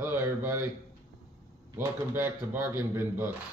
Hello, everybody. Welcome back to Bargain Bin Books.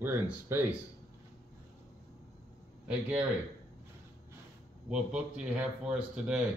We're in space. Hey, Gary, what book do you have for us today?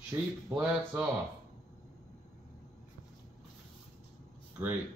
Sheep Blast Off. Great.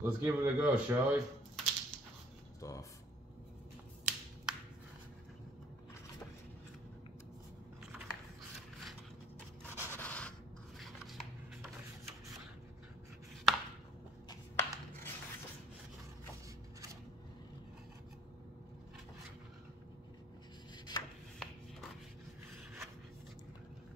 Let's give it a go, shall we? Off.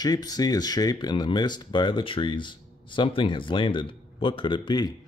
Sheep see a shape in the mist by the trees. Something has landed. What could it be?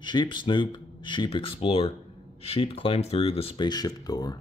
Sheep snoop, sheep explore, sheep climb through the spaceship door.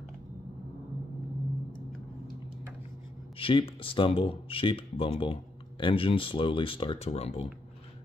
Sheep stumble, sheep bumble, engines slowly start to rumble.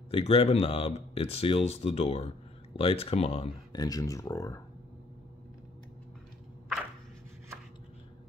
They grab a knob, it seals the door. Lights come on, engines roar.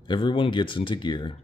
Everyone gets into gear.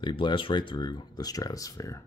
They blast right through the stratosphere.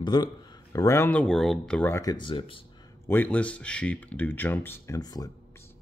But around the world, the rocket zips. Weightless sheep do jumps and flips.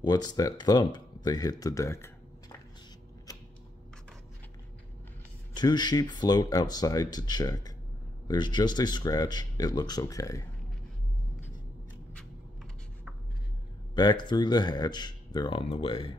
What's that thump? They hit the deck. Two sheep float outside to check. There's just a scratch. It looks okay. Back through the hatch, they're on the way.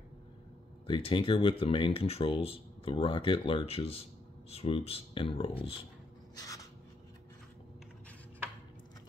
They tinker with the main controls. The rocket lurches, swoops, and rolls.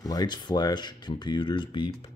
Lights flash, computers beep,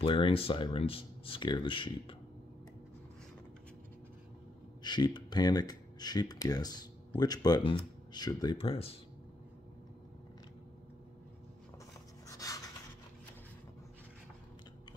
blaring sirens scare the sheep. Sheep panic, sheep guess. Which button should they press?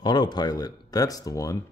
Autopilot, that's the one.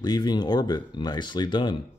Leaving orbit, nicely done.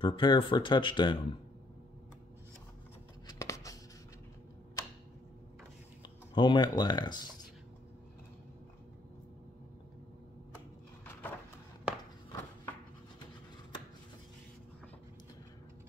Prepare for touchdown. Home at last.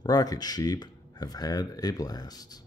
Rocket sheep have had a blast.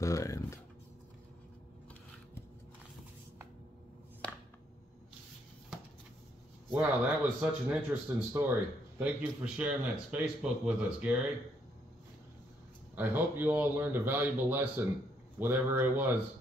The end. Wow, that was such an interesting story. Thank you for sharing that space book with us, Gary. I hope you all learned a valuable lesson, whatever it was.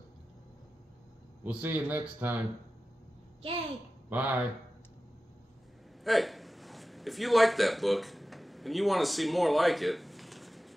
We'll see you next time. Yay! Bye. Hey, if you like that book and you want to see more like it,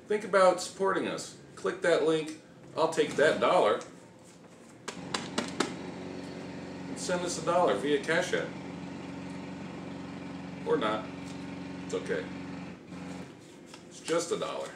think about supporting us. Click that link. I'll take that dollar. And send us a dollar via Cash App. Or not. It's okay. It's just a dollar.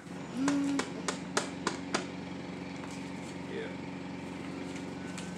Yeah.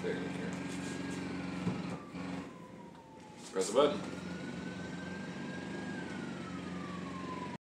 There you go. Press the button.